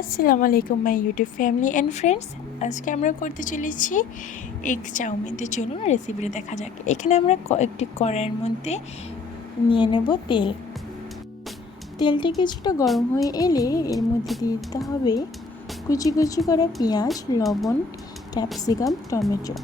আসসালামু আলাইকুম my YouTube family and friends আজকে আমরা করতে চলেছি এগ চাউমিনদের জন্য রেসিপিটা দেখা যাক। এখানে আমরা একটি কড়াইয়ের মধ্যে নিয়ে নেব তেল। তেলটি কিছুটা গরম হয়ে এলে এর মধ্যে দিয়ে দিতে হবে কুচি কুচি করা পেঁয়াজ, লবণ, ক্যাপসিকাম, টমেটো।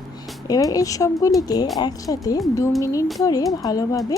এবার এই সবগুলিকে একসাথে দু মিনিট ধরে ভালোভাবে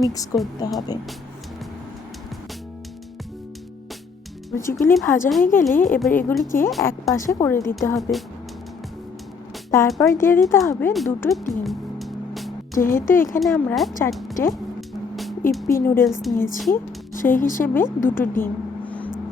মিক্স করতে হবে। লুচিগুলি ভাজা হয়ে গেলে এবার এগুলিকে এক পাশে করে দিতে হবে। তারপর দিয়ে দিতে হবে দুটো ডিম। যেহেতু এখানে আমরা চারটে ইপি নুডলস নিয়েছি, সেই হিসেবে দুটো ডিম।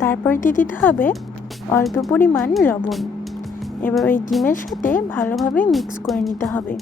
তারপর দিয়ে দিতে হবে অল্প পরিমাণ লবণ। এবার ওই ডিমের সাথে ভালোভাবে মিক্স করে নিতে হবে।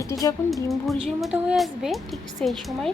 এটি যখন ডিম ভুর্জির মতো হয়ে আসবে, ঠিক সেই সময়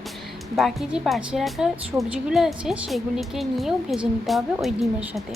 বাকি যে পাশে রাখা সবজিগুলো আছে, সেগুলিকে নিয়েও ভেজে নিতে হবে ওই ডিমের সাথে।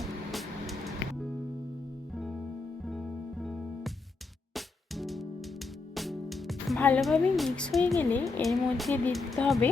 ভালোভাবে মিক্স হয়ে গেলে এর মধ্যে দিতে হবে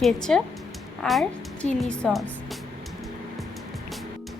কেচাপ আর চিলি সস।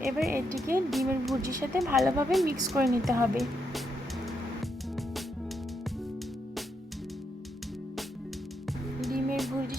এবার এটিকে ডিমের ভুজির সাথে ভালোভাবে মিক্স করে নিতে হবে।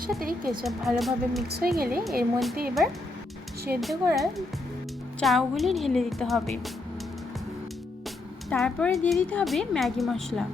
সাথে কেচাপ ভালোভাবে মিক্স হয়ে গেলে এর মধ্যে এবার সেদ্ধ করা চাউগুলি ঢেলে দিতে হবে। তারপরে দিয়ে দিতে হবে ম্যাগি মশলা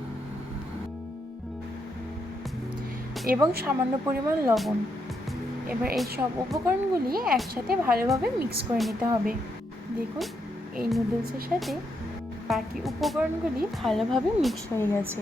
এবং সামান্য পরিমাণ লবণ। এবার এই সব উপকরণগুলি একসাথে ভালোভাবে মিক্স করে নিতে হবে। দেখুন, এই নুডলসের সাথে বাকি উপকরণগুলি ভালোভাবে মিক্স হয়ে গেছে।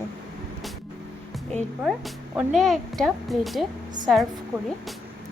এরপর অন্য একটা প্লেটে সার্ভ করে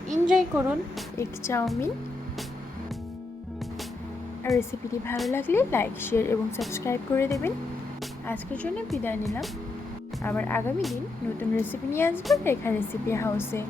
এনজয় করুন এগ চাউমিন। রেসিপিটি ভালো লাগলে লাইক শেয়ার এবং সাবস্ক্রাইব করে দেবেন। আজকের জন্য বিদায় নিলাম। আবার আগামী দিন নতুন রেসিপি নিয়ে আসব রেখা রেসিপি হাউসে